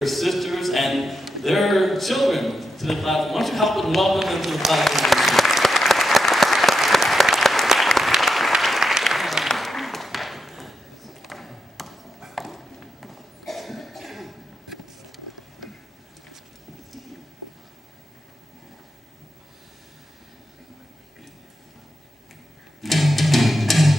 their sisters, and their children to the platform. Why don't you help and welcome them to the platform?